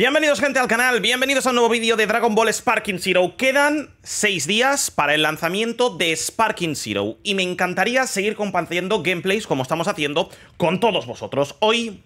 Bienvenidos gente al canal, bienvenidos a un nuevo vídeo de Dragon Ball Sparking Zero. Quedan 6 días para el lanzamiento de Sparking Zero y me encantaría seguir compartiendo gameplays como estamos haciendo con todos vosotros. Hoy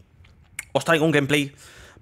os traigo un gameplay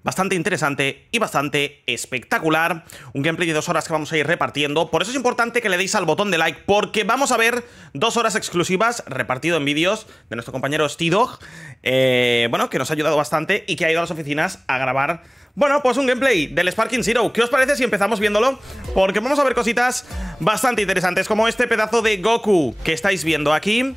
bastante interesante y bastante espectacular. Un gameplay de dos horas que vamos a ir repartiendo. Por eso es importante que le deis al botón de like, porque vamos a ver dos horas exclusivas repartido en vídeos de nuestro compañero Stidog. Eh, bueno, que nos ha ayudado bastante y que ha ido a las oficinas a grabar bueno, pues un gameplay del Sparking Zero. ¿Qué os parece si empezamos viéndolo? Porque vamos a ver cositas bastante interesantes, como este pedazo de Goku que estáis viendo aquí,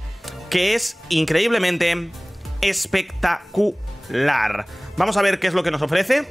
que es increíblemente espectacular. Vamos a ver qué es lo que nos ofrece.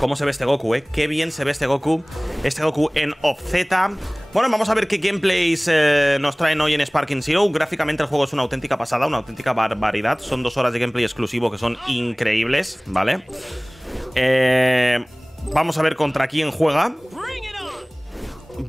Cómo se ve este Goku, ¿eh? Qué bien se ve este Goku. Este Goku en Z. Bueno, vamos a ver qué gameplays eh, nos traen hoy en Sparking Zero. Gráficamente el juego es una auténtica pasada, una auténtica barbaridad. Son dos horas de gameplay exclusivo que son increíbles, ¿vale? Eh, vamos a ver contra quién juega.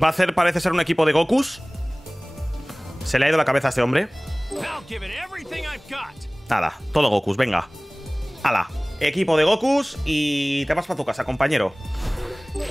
Va a hacer, parece ser un equipo de Gokus. Se le ha ido la cabeza a este hombre. Nada, todo Gokus, venga. Hala, equipo de Gokus y te vas para tu casa, compañero.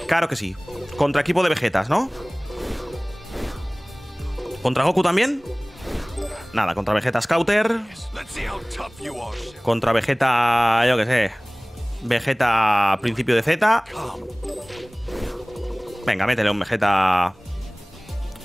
Claro que sí. Contra equipo de Vegetas, ¿no? ¿Contra Goku también? Nada, contra Vegeta Scouter. Contra Vegeta, yo que sé, Vegeta principio de Z. Venga, métele un Vegeta...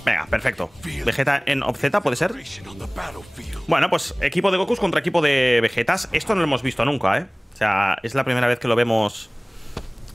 Venga, perfecto. Vegeta en Z, ¿puede ser? Bueno, pues equipo de Gokus contra equipo de Vegetas. Esto no lo hemos visto nunca, ¿eh? O sea, es la primera vez que lo vemos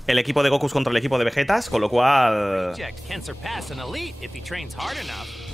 el equipo de Gokus contra el equipo de Vegetas, con lo cual...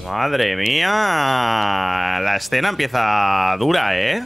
Madre mía, la escena empieza dura, ¿eh?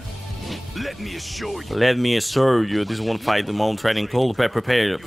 Let me assure you. this won't fight the Mount Training Cold Prepare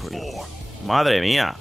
Madre mía.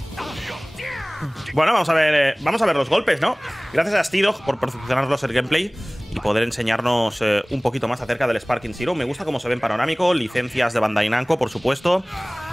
Bueno, vamos a ver eh, vamos a ver los golpes, ¿no? Gracias a Stidog por proporcionarnos el gameplay y poder enseñarnos eh, un poquito más acerca del Sparking Zero. Me gusta cómo se ve en panorámico, licencias de Bandai Namco, por supuesto.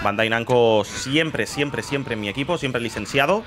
Bandai Namco siempre, siempre, siempre en mi equipo, siempre licenciado,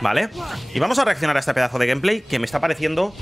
¿vale? Y vamos a reaccionar a este pedazo de gameplay que me está pareciendo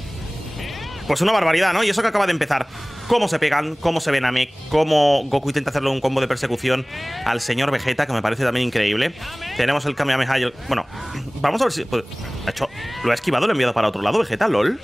pues una barbaridad, ¿no? Y eso que acaba de empezar cómo se pegan, cómo se ven a Namek, cómo Goku intenta hacerle un combo de persecución al señor Vegeta, que me parece también increíble. Tenemos el Kamehameha y el... Bueno, vamos a ver si... Pues, hecho, ¿Lo ha esquivado? ¿Lo ha enviado para otro lado Vegeta? ¿Lol?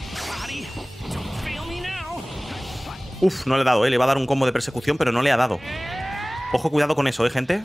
Uf, no le ha dado, ¿eh? Le va a dar un combo de persecución, pero no le ha dado. Ojo, cuidado con eso, ¿eh, gente?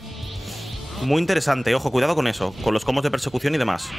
Muy interesante, ojo, cuidado con eso. Con los combos de persecución y demás.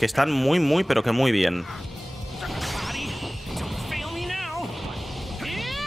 Que están muy, muy, pero que muy bien.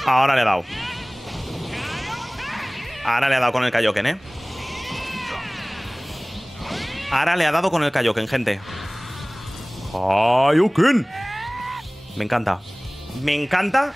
Ahora le ha dado. Ahora le ha dado con el Kaioken, ¿eh? Ahora le ha dado con el Kaioken, gente. Kaioken. Me encanta. Me encanta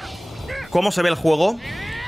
cómo se ve el juego,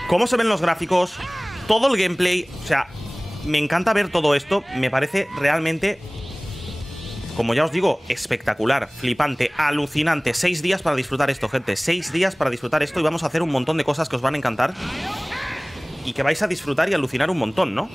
cómo se ven los gráficos, todo el gameplay. O sea, me encanta ver todo esto. Me parece realmente como ya os digo, espectacular, flipante, alucinante. Seis días para disfrutar esto, gente. Seis días para disfrutar esto y vamos a hacer un montón de cosas que os van a encantar. Y que vais a disfrutar y alucinar un montón, ¿no?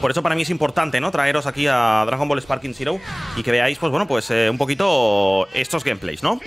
Por eso para mí es importante, ¿no? Traeros aquí a Dragon Ball Sparking Zero y que veáis, pues bueno, pues eh, un poquito estos gameplays, ¿no?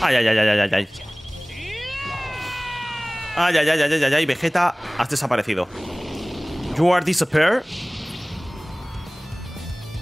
Ay, ay, ay, ay, ay, ay, ay. Ay, ay, ay, ay, ay, ay, Vegeta, has desaparecido. You are disappear.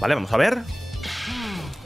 Vale, vamos a ver.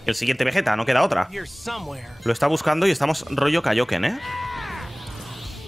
El siguiente Vegeta, no queda otra. Lo está buscando y estamos rollo Kaioken, ¿eh?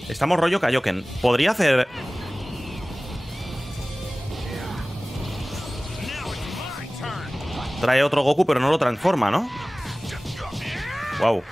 Estamos rollo Kaioken. Podría hacer... Trae otro Goku, pero no lo transforma, ¿no? Wow.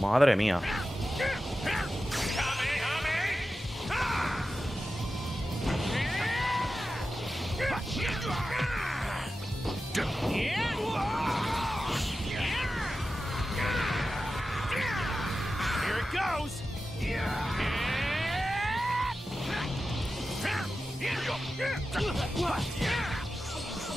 Madre mía.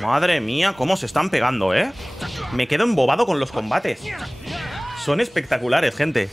Madre mía, cómo se están pegando, ¿eh? Me quedo embobado con los combates. Son espectaculares, gente.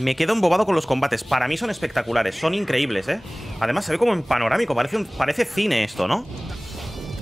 Me quedo embobado con los combates. Para mí son espectaculares, son increíbles, ¿eh? Además se ve como en panorámico, parece, parece cine esto, ¿no?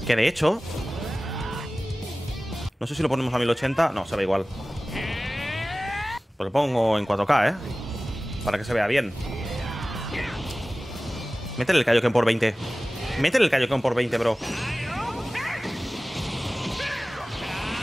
Que de hecho, No sé si lo ponemos a 1080. No, se ve igual. Pues lo pongo en 4K, ¿eh? Para que se vea bien. Métele el Kaioken por 20. Métele el Kaioken por 20, bro.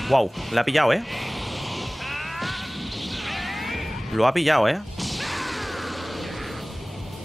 Wow, le ha pillado, ¿eh? Lo ha pillado, ¿eh?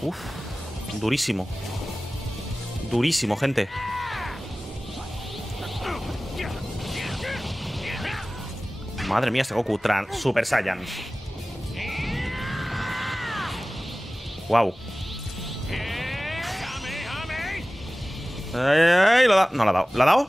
Uf, durísimo. Durísimo, gente. Madre mía, este Goku Super Saiyan. Wow. Ay, lo dado. No, lo ha dado. ¿Lo ha dado?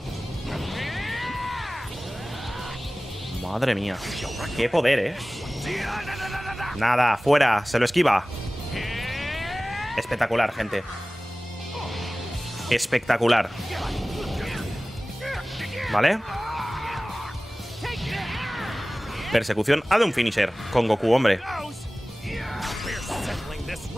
Madre mía. Qué poder, ¿eh? Nada, fuera. Se lo esquiva. Espectacular, gente. Espectacular. ¿Vale? Persecución a de un finisher con Goku, hombre.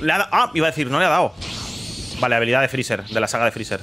Le ha ah, iba a decir, no le ha dado. Vale, habilidad de Freezer, de la saga de Freezer.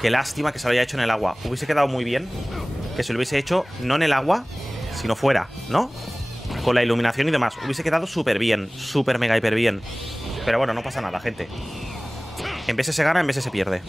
Qué lástima que se lo haya hecho en el agua. Hubiese quedado muy bien que se lo hubiese hecho no en el agua, sino fuera, ¿no? Con la iluminación y demás. Hubiese quedado súper bien, súper mega hiper bien. Pero bueno, no pasa nada, gente. En vez se gana, en vez se pierde.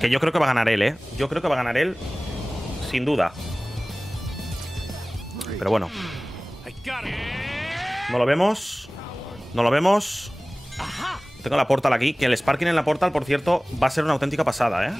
Que yo creo que va a ganar él, ¿eh? Yo creo que va a ganar él, sin duda. Pero bueno. No lo vemos. No lo vemos. Tengo la portal aquí. Que el Sparking en la portal, por cierto, va a ser una auténtica pasada, ¿eh?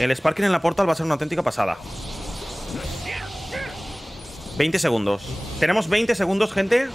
El Sparking en la portal va a ser una auténtica pasada. 20 segundos. Tenemos 20 segundos, gente.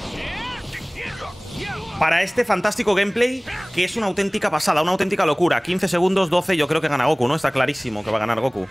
Para este fantástico gameplay, que es una auténtica pasada, una auténtica locura. 15 segundos, 12, yo creo que gana Goku, ¿no? Está clarísimo que va a ganar Goku.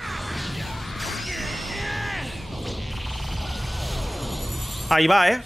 Ahí va, ¿eh?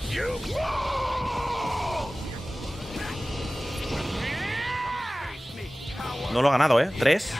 No lo ha ganado, ¿eh? 3,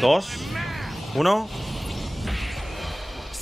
2, 1.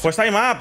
Pues time up.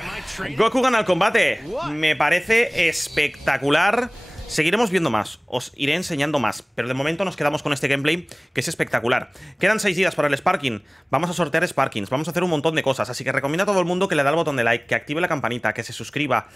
Goku gana el combate. Me parece espectacular. Seguiremos viendo más, os iré enseñando más, pero de momento nos quedamos con este gameplay que es espectacular. Quedan 6 días para el Sparking, vamos a sortear Sparkings, vamos a hacer un montón de cosas, así que recomiendo a todo el mundo que le da el botón de like, que active la campanita, que se suscriba,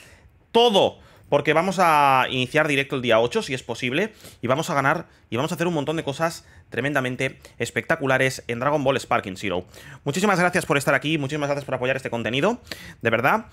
todo porque vamos a iniciar directo el día 8, si es posible, y vamos a ganar, y vamos a hacer un montón de cosas tremendamente espectaculares en Dragon Ball Sparking Zero. Muchísimas gracias por estar aquí, muchísimas gracias por apoyar este contenido, de verdad.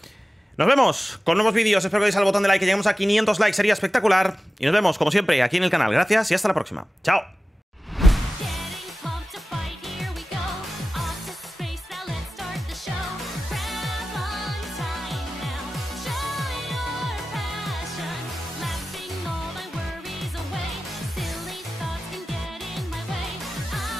Nos vemos con nuevos vídeos, espero que deis al botón de like, que lleguemos a 500 likes, sería espectacular. Y nos vemos, como siempre, aquí en el canal. Gracias y hasta la próxima. Chao.